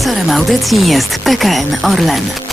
Sponsorem audycji jest PKN Orlen.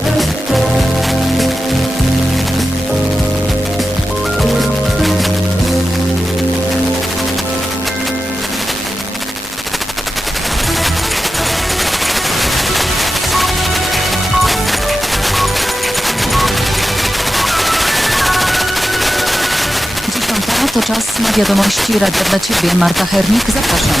To czas na wiadomości Radia dla Ciebie. Marta Hernik, zapraszam.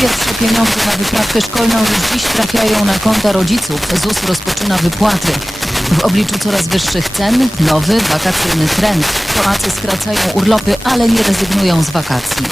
Pierwsze pieniądze na wyprawkę szkolną już dziś trafiają na konta rodziców. ZUS rozpoczyna wypłaty. W obliczu coraz wyższych cen nowy wakacyjny trend. Polacy skracają urlopy, ale nie rezygnują z wakacji.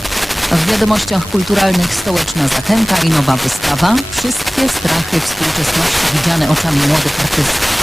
W wiadomościach kulturalnych stołeczna zachęta i nowa wystawa. Wszystkie strachy współczesności widziane oczami młodych artystów.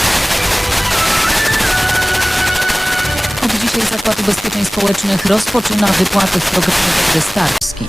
Dzisiaj Zakład Ubezpieczeń Społecznych rozpoczyna wypłaty w programie Wystarski.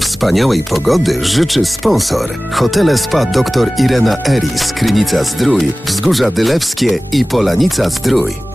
Wspaniałej pogody życzy sponsor. Hotele Spa dr Irena Eris, Krynica Zdrój, Wzgórza Dylewskie i Polanica Zdrój.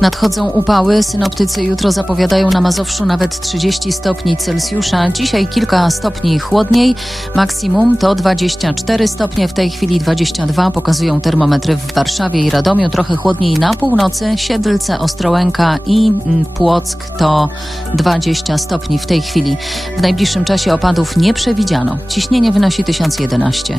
Nadchodzą upały. Synoptycy jutro zapowiadają na Mazowszu nawet 30 stopni Celsjusza. Dzisiaj kilka stopni chłodniej. Maksimum to 24 stopnie, w tej chwili 22 pokazują termometry w Warszawie i Radomiu. Trochę chłodniej na północy. Siedlce, Ostrołęka i mm, Płock to 20 stopni w tej chwili. W najbliższym czasie opadów nie przewidziano. Ciśnienie wynosi 1011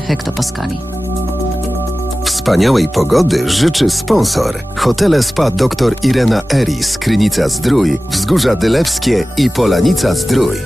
hektopaskali. Wspaniałej pogody życzy sponsor. Hotele Spa dr Irena Eris, Krynica Zdrój, Wzgórza Dylewskie i Polanica Zdrój.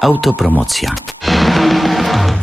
Autopromocja.